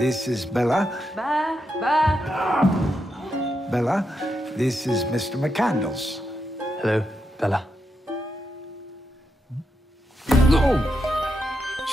This is Bella. Ba, ba. Bella, this is Mr. McCandles. Hello, Bella. Oh,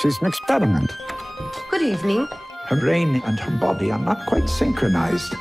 she's an experiment. Good evening. Her brain and her body are not quite synchronized.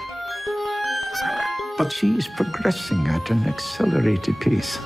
But she's progressing at an accelerated pace.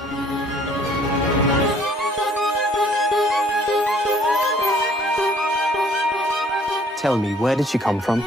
Tell me, where did she come from?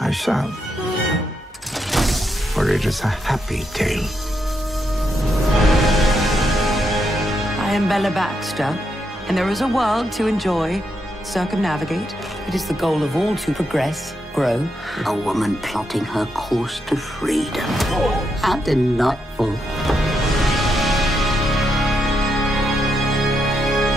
I shall. For it is a happy tale. I am Bella Baxter, and there is a world to enjoy, circumnavigate. It is the goal of all to progress, grow. A woman plotting her course to freedom. How delightful.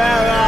Rivera!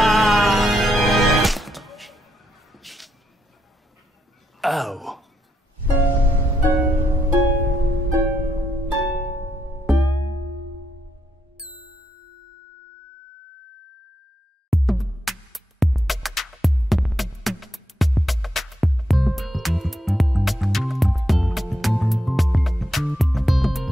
Oh.